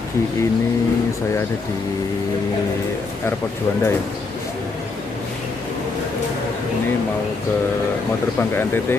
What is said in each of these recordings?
Pagi ini saya ada di airport Juanda ya. Ini mau ke mau terbang ke NTT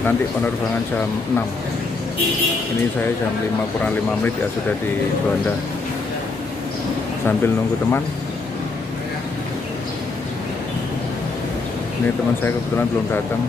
Nanti penerbangan jam 6 Ini saya jam 5 kurang 5 menit ya sudah di Juanda. Sambil nunggu teman. Ini teman saya kebetulan belum datang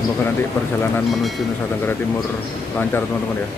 semoga nanti perjalanan menuju Nusa Tenggara Timur lancar teman-teman ya.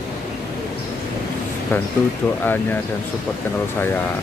Bantu doanya dan support channel saya.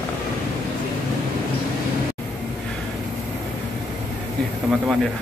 Nih teman-teman ya.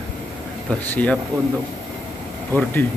Bersiap untuk boarding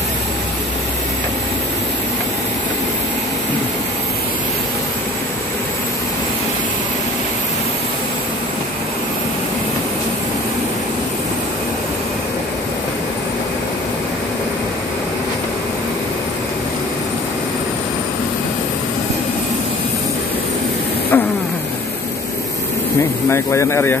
nih naik Lion Air ya.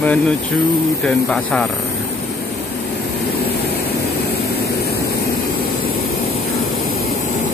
Menuju Denpasar.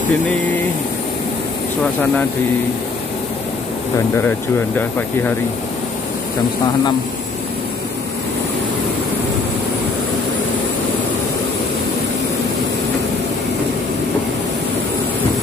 Ini suasana di Bandara Juanda pagi hari jam setengah enam.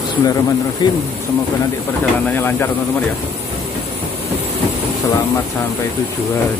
Bismillahirrahmanirrahim. Semoga nanti perjalanannya lancar teman-teman ya selamat sampai tujuan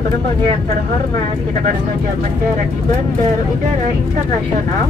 penumpang yang terhormat, kita baru saja mendarat di Bandar Udara Internasional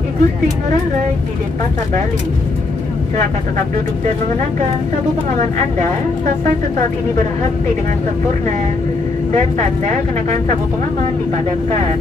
Igusti Ngurah Rai di Denpasar, Bali. Silakan tetap duduk dan mengenakan sabuk pengaman Anda sampai pesawat ini berhenti dengan sempurna dan tanda kenakan sabuk pengaman dipadamkan.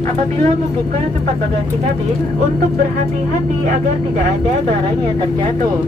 Apabila membuka tempat bagasi kabin, untuk berhati-hati agar tidak ada barang yang terjatuh.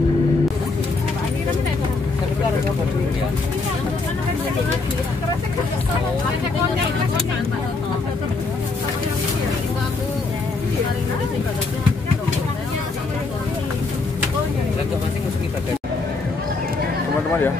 Teman-teman ya.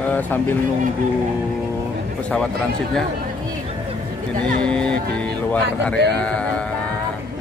Eh, sambil nunggu pesawat transitnya. Ini di luar area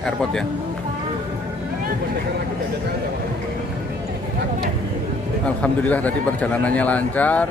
airport ya. Alhamdulillah tadi perjalanannya lancar.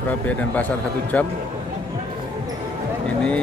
Surabaya dan Pasar satu jam. Ini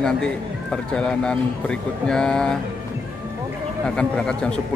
nanti perjalanan berikutnya akan berangkat jam 10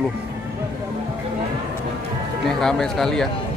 ini ramai sekali ya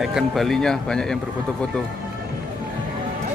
icon Balinya banyak yang berfoto-foto.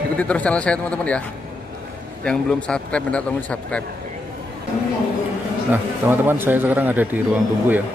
Ikuti terus channel saya teman-teman ya. Yang belum subscribe minta tolong subscribe nah teman-teman saya sekarang ada di ruang tunggu ya.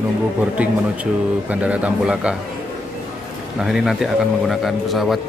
Menunggu boarding menuju Bandara Tampulaka nah ini nanti akan menggunakan pesawat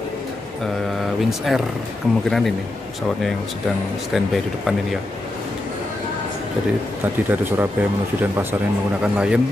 uh, Wings Air kemungkinan ini. Pesawatnya yang sedang standby di depan ini ya. Jadi tadi dari Surabaya menuju Denpasar yang menggunakan Lion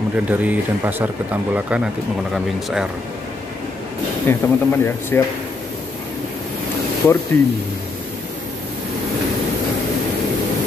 kemudian dari Denpasar ke Tampulaka nanti menggunakan Wings Air. Nih teman-teman ya siap. Boarding.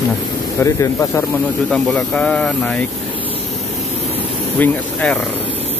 Nah dari Denpasar menuju Tampulaka naik Wings Air.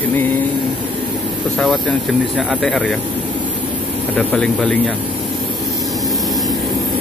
Ini pesawat yang jenisnya ATR ya. Ada baling-balingnya.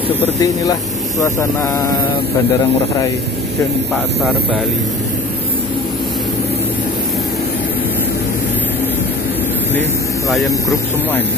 Seperti inilah suasana Bandara Ngurah Rai Denpasar Bali ini Lion Group semua ini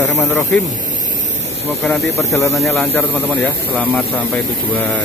Bismillahirrahmanirrahim. Semoga nanti perjalanannya lancar teman-teman ya. Selamat sampai tujuan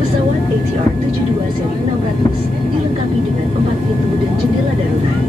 Pesawat ATR 72 seri 600 dilengkapi dengan empat pintu dan jendela darurat.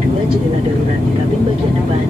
Dua jendela darurat di kabin bagian depan,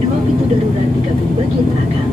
dua pintu darurat di kabin bagian belakang.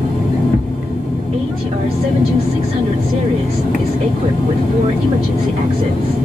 ATR 72600 series is equipped with four emergency exits,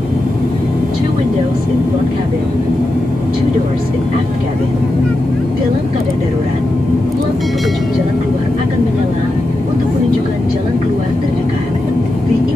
two windows in front cabin, two doors in aft cabin. Dalam keadaan darurat, lampu petunjuk jalan keluar akan menyala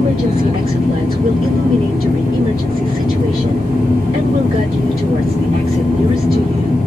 emergency exit lights will illuminate during emergency situation and will guide you towards the exit nearest to you.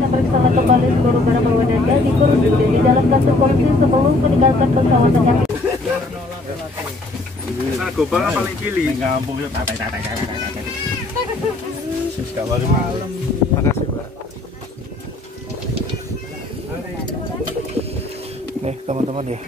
Yang periksa kembali seluruh barang bawaan Anda di kursi di dalam kantor kursi sebelum meninggalkan pesawat apa paling. Nih, teman-teman ya.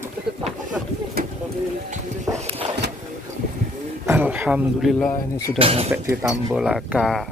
Alhamdulillah ini sudah sampai di Tambolaka.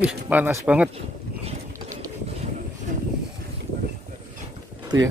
Wih, panas banget. Itu ya.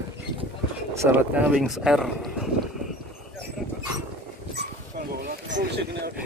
Pesawatnya Wings Air.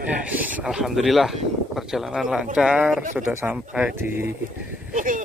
Yes, alhamdulillah perjalanan lancar, sudah sampai di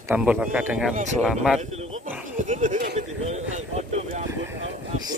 Tambolaka dengan selamat.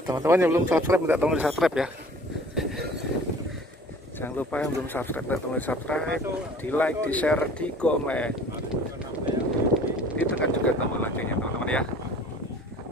Teman-teman yang belum subscribe, minta tolong di subscribe ya. Lupa yang belum subscribe, di subscribe, di like, di share, di komen. Itu kan juga tombol loncengnya teman-teman ya.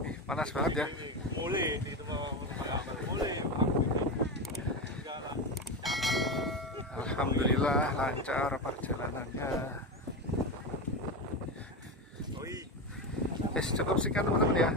Ih, panas banget ya. Alhamdulillah lancar perjalanannya. Yes, cukup sekian teman-teman ya.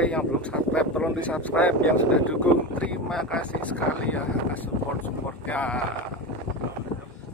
Yang belum subscribe tolong di subscribe, yang sudah dukung terima kasih sekali ya atas support supportnya.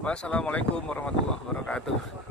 Wassalamualaikum warahmatullahi wabarakatuh.